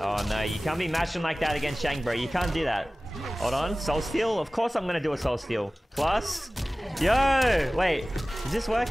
Oh no, you can't be mashing like that against Shang, bro. You can't do that. Hold on, Soul Steal? Of course I'm gonna do a Soul Steal. Plus, yo, wait, does this work?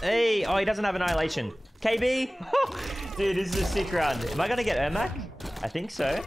Hey, oh, he doesn't have Annihilation. KB? Dude, this is a sick round. Am I gonna get Ermac? I think so.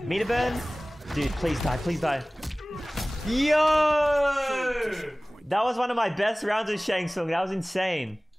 Meter burn? Dude, please die, please die. Yo! That was one of my best rounds with Shang Tsung. That was insane.